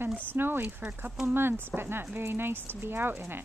been snowy for a couple months, but not very nice to be out in it.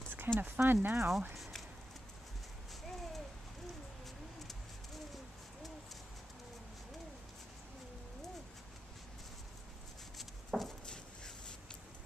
It's kind of fun now.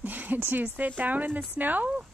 Did you sit down in the snow?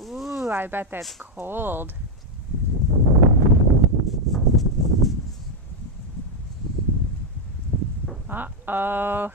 Ooh, I bet that's cold. Uh-oh.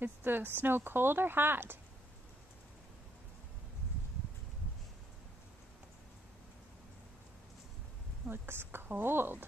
Is the snow cold or hot? Looks cold.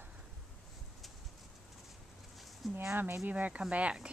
Yeah, maybe you better come back.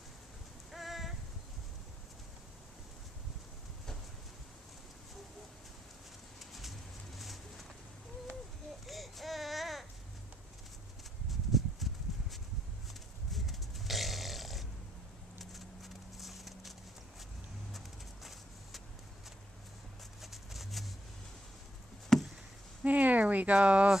There we go.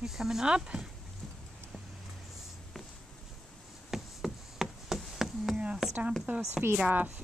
You coming up? Yeah, stomp those feet off.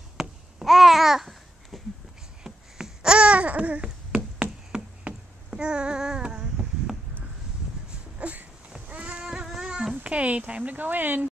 Okay, time to go in.